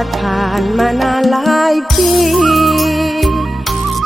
พัดผ่านมานานหลายปี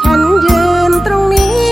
ฉันยืนตรงนี้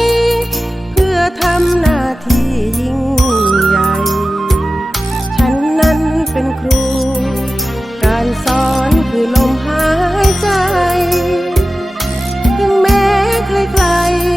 เพื่อทำหน้าที่ยิ่งใหญ่ ฉันนั้นเป็นครู การสอนคือลมหายใจถึงแม้ใคร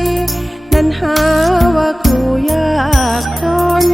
ๆนั้นหาว่าครูยากจน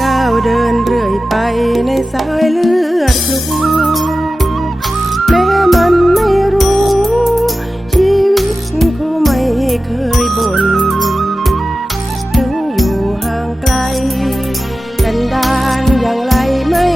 ก้าวเดินเรื่อยไปในสายเลือดครูแม้มั นไม่รู้ชีวิตครูไม่เคยบนถึงอยู่ห่างไกลกันดานอย่างไรไม่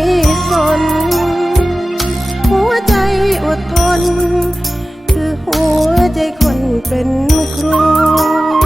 สนหัวใจอดทนคือหัวใจคนเป็นครู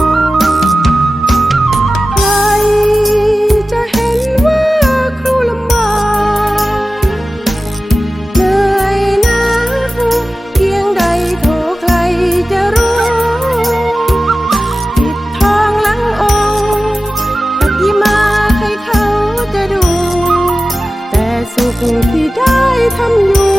สุขที่ได้ทำอยู่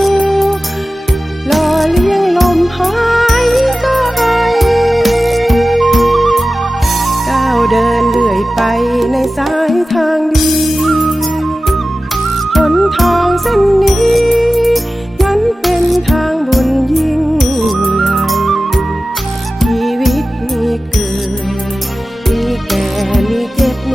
หล่อเลี้ยงลมหายใจก้าวเดินเรื่อยไปในสายทาง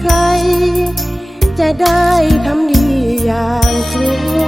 ใคร จะได้ทำดีอย่างครู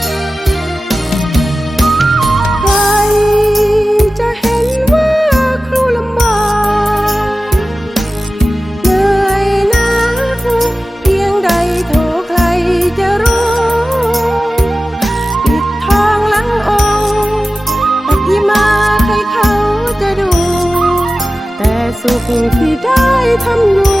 สุขที่ได้ทำอยู่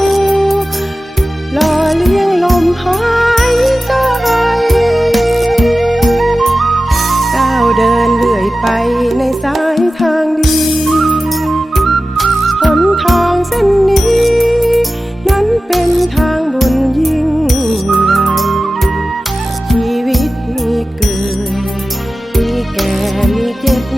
หล่อเลี้ยงลมหายใจ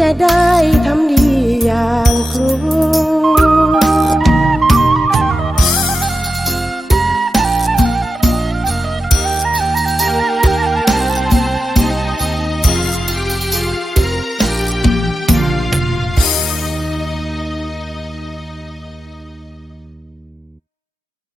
จะได้ทำดี